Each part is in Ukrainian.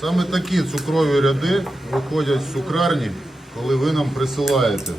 Саме такі цукрові ряди виходять з цукрарні, коли ви нам присилаєте.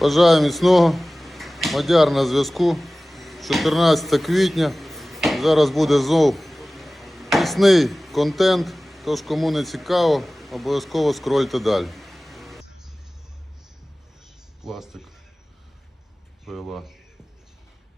Бажаю міцного. Мадяр на зв'язку. 14 квітня. Зараз буде знову пісний контент. Тож кому не цікаво, обов'язково скрольте далі. Пластик. ПЛА.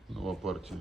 Нова партія.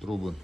Труби.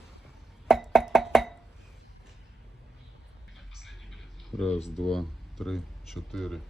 Раз, два, три, чотири,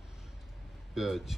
п'ять,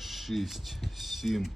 шість, сім,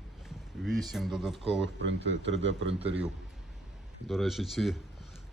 вісім додаткових 3D принтерів. До речі, ці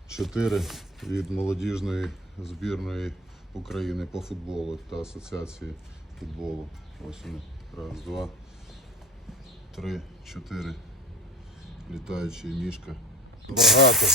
чотири від молодіжної збірної України по футболу та асоціації футболу. Ось вони. Раз, два, три, чотири. Літаючий мішка. Багато,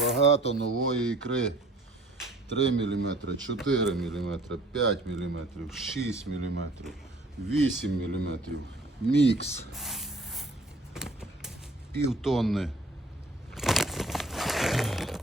багато нової ікри. 3 мм, 4 мм, 5 мм, 6 мм, 8 мм, мікс, пів тонни.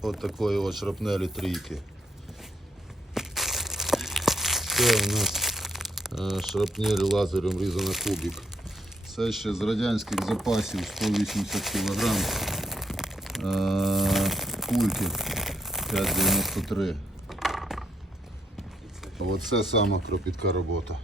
От такої от шрапнелі трійки. Це у нас е, шрапнель лазером різана кубик. Це ще з радянських запасів 180 кг. Е, Кульки 5,93. Оце сама кропітка робота.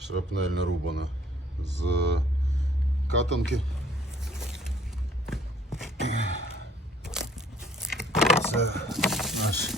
Шрапнель нарубана з катанки. Це наш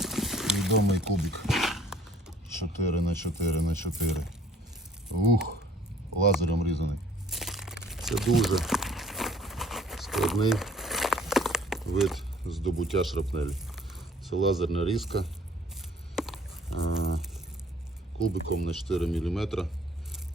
відомий кубик. 4 на 4 на 4. Ух, лазером різаний. Це дуже складний вид здобуття шрапнелі. Це лазерна різка кубиком на 4 мм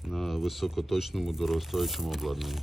на високоточному дорогостоячому обладнанні.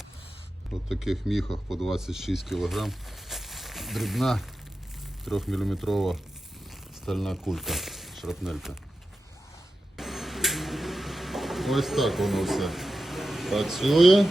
Ось таких міхах по 26 кг. Дрібна 3-мм стальна кулька, шрапнелька. Ось так воно все працює.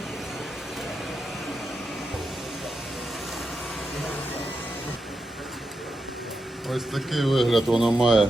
Ось такий вигляд воно має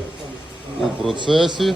у процесі.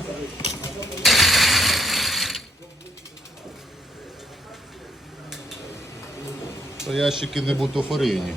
Це ящики не бутафорійні.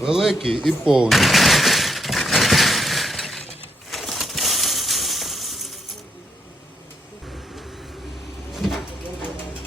Великі і повні.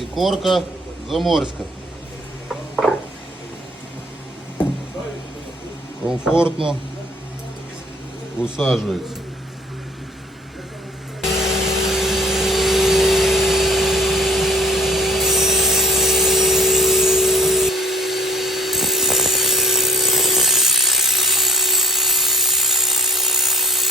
І корка заморська. Комфортно усаджується.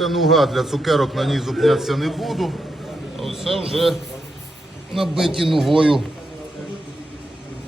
Це нуга для цукерок на ній зупинятися не буду. А Це вже набиті нугою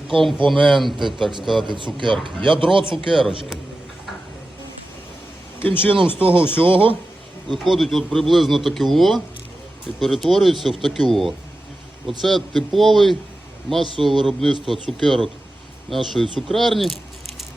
компоненти, так сказати, цукерки. Ядро цукерочки. Таким чином з того всього виходить от приблизно таке о і перетворюється в таке о. Оце типовий масове виробництво цукерок нашої цукрарні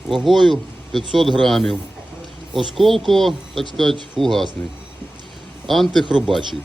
вагою 500 грамів. Осколково, так сказати, фугасний. Антихробачий.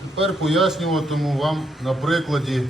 Тепер пояснюватиму вам на прикладі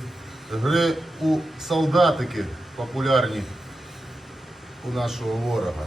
гри у солдатики популярні у нашого ворога.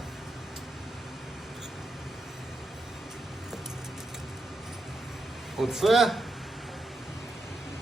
Оце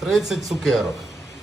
30 цукерок.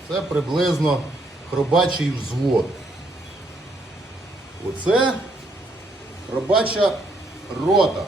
Це приблизно хробачий взвод. Оце хробача рота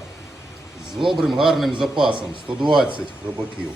з добрим гарним запасом 120 хробаків.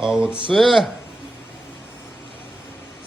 А оце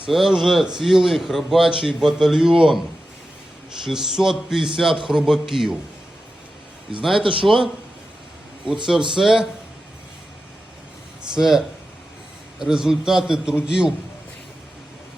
це вже цілий хробачий батальйон. 650 хробаків. І знаєте що? Оце все це результати трудів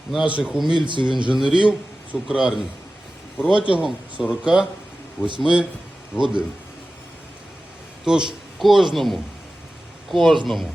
наших умільців-інженерів цукрарні протягом 48 годин. Тож кожному, кожному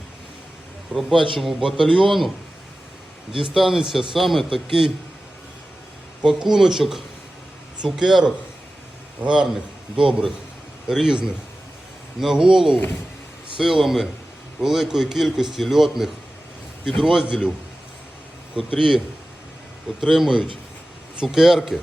пробачому батальйону дістанеться саме такий пакуночок цукерок гарних, добрих, різних на голову силами великої кількості льотних підрозділів, котрі отримують цукерки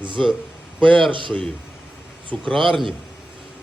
з першої цукрарні,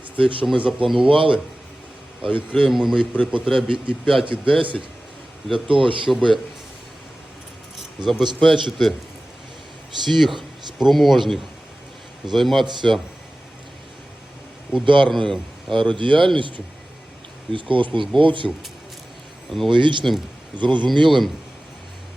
з тих, що ми запланували, а відкриємо ми їх при потребі і 5, і 10, для того, щоб забезпечити всіх спроможних займатися ударною аеродіяльністю військовослужбовців аналогічним, зрозумілим,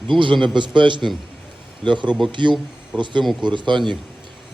дуже небезпечним для хробаків простим у користанні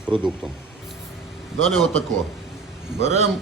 продуктом. Далі отако. Беремо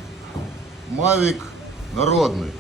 Mavic народний.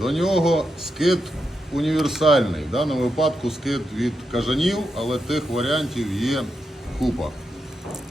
До нього скид універсальний. В даному випадку скид від кажанів, але тих варіантів є купа.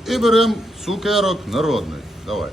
І беремо цукерок народний. Давай.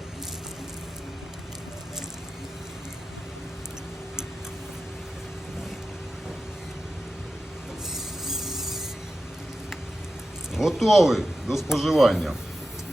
Готовий до споживання.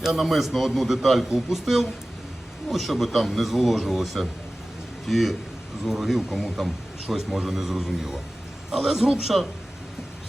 Я намисно одну детальку упустив, ну, щоб там не зволожувалося ті з ворогів, кому там щось може не зрозуміло. Але з грубша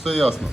все ясно.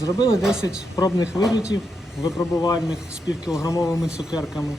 Зробили 10 пробних вилітів випробувальних з півкілограмовими цукерками.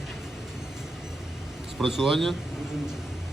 Спрацювання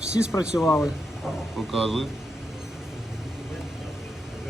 Всі спрацювали. показуй.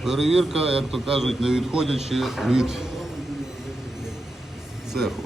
Перевірка, як то кажуть, не відходячи від цеху.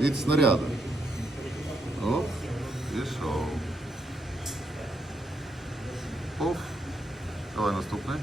Від снаряду. Оп, пішов. Оп. Давай наступний.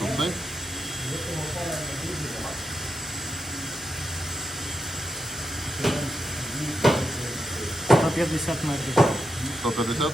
Наступний. На 50 метрів. 150.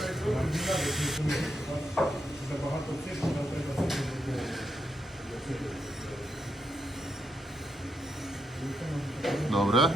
Добре.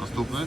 Наступний.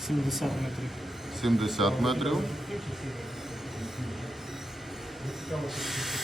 – 70 метрів. 70 метрів.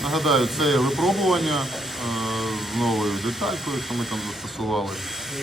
Нагадаю, це є випробування е, з новою деталькою, що ми там застосували.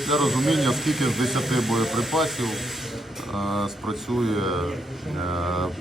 Для розуміння, скільки з 10 боєприпасів е, спрацює е,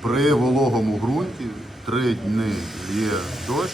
при вологому ґрунті. Три дні є дощ.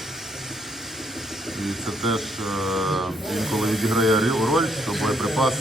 І це теж інколи відіграє роль, що боєприпас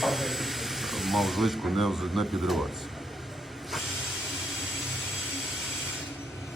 мав звичку не підриватися.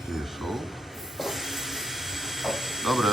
Пішов. Добре.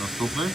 Наступний.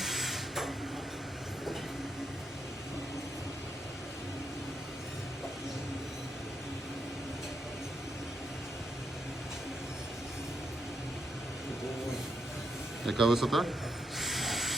Яка висота?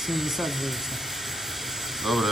70 здається. Добре.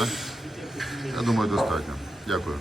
Я думаю, достатньо. Дякую.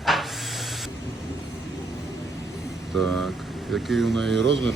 Так. Який у неї розмір?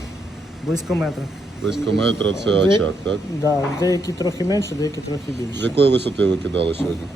Близько метра. Близько метра це Де- очак, так? Да, деякі трохи менше, деякі трохи З більше. якої висоти ви кидали сьогодні?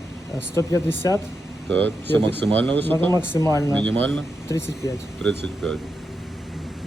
150, Так. Це максимальна висота? максимально Мінімальна? 35. 35.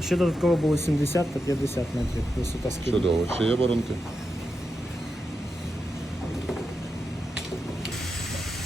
І Ще додатково було 70 та 50 метрів висота скиду. Чудово. Ще є воронки?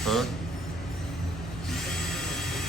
Так.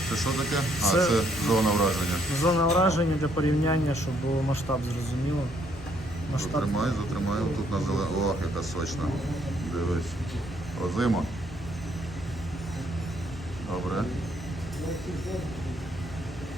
Це що таке? А, Це- це зона враження. Зона враження для порівняння, щоб було масштаб зрозуміло. Затримай, затримай. Тут на зеле. Ох, яка сочна. Дивись. Озимо. Добре.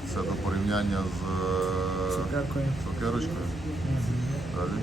Це до порівняння з е, цукеркою. цукерочкою. Далі.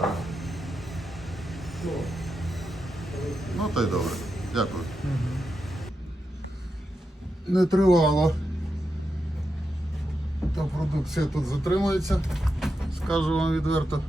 Так. Ну, та й добре. Дякую. Не тривало. Та продукція тут затримується, скажу вам відверто.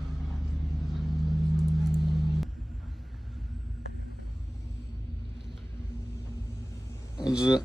Отже,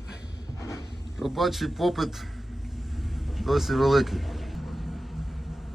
робочий попит досі великий.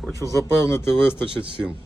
Хочу запевнити, вистачить всім.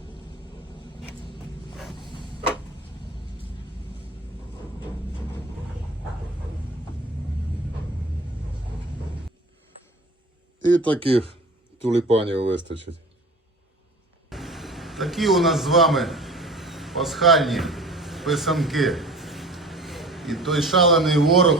І таких туліпанів вистачить. Такі у нас з вами пасхальні писанки. І той шалений ворог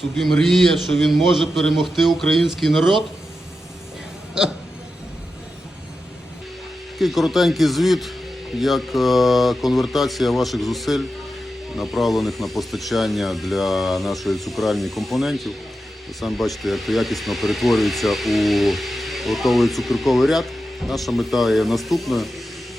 собі мріє, що він може перемогти український народ. Такий коротенький звіт, як е, конвертація ваших зусиль, направлених на постачання для нашої цукральні компонентів. Ви самі бачите, як то якісно перетворюється у готовий цукерковий ряд. Наша мета є наступною.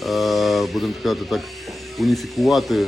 Е, Будемо казати так, уніфікувати е,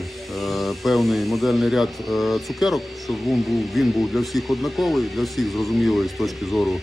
певний модельний ряд е, цукерок, щоб він був, він був для всіх однаковий, для всіх зрозумілий з точки зору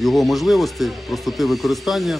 його можливостей, простоти використання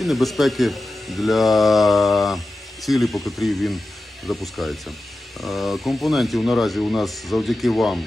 і небезпеки для цілі, по котрій він запускається. Компонентів наразі у нас завдяки вам,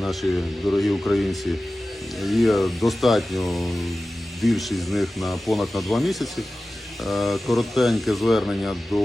наші дорогі українці, є достатньо. Більшість з них на понад на два місяці. Е, Коротеньке звернення до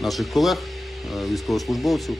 наших колег, е, військовослужбовців.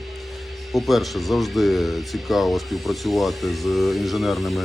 По-перше, завжди цікаво співпрацювати з інженерними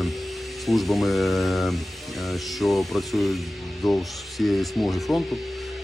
службами, е, що працюють вздовж всієї смуги фронту.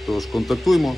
Тож контактуємо.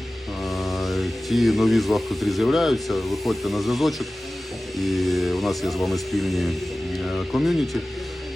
Ті нові з вас, котрі з'являються, виходьте на зв'язочок. І у нас є з вами спільні ком'юніті.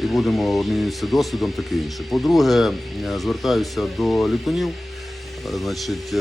І будемо обмінюватися досвідом таке інше. По-друге, е, звертаюся до літунів. Е, Значить, е,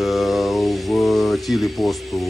в тілі посту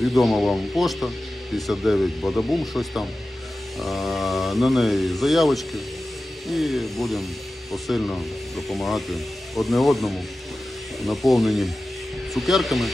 відома вам пошта 59 Бадабум, щось там. На неї заявочки і будемо посильно допомагати одне одному, наповнені цукерками.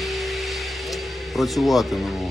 Працюватимемо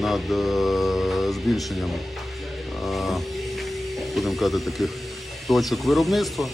над збільшенням, будемо казати, таких точок виробництва.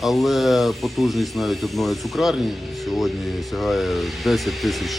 Але потужність навіть одної цукрарні сьогодні сягає 10 тисяч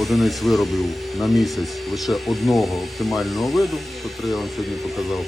одиниць виробів на місяць лише одного оптимального виду, який я вам сьогодні показав.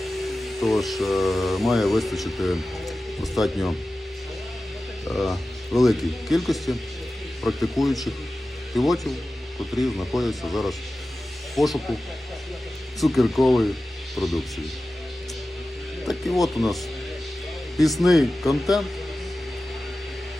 Тож е, має вистачити достатньо е, великій кількості практикуючих пілотів, котрі знаходяться зараз в пошуку цукеркової продукції. Так і от у нас пісний контент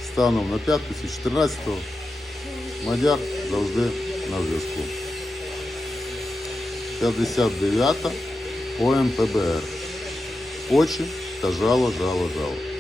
станом на п'ятницю 14-го. Мадяр завжди на зв'язку. 59-та ОМПБР. Очі та жало, жало, жало.